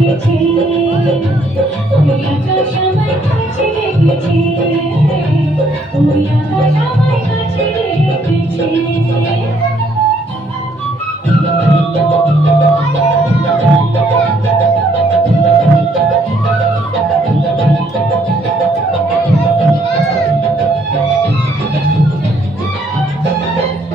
গেছে ওই আকাশ আমার কাছে গেছে ওই আকাশ আমার কাছে গেছে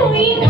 ruim.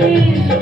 Amém.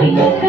Really?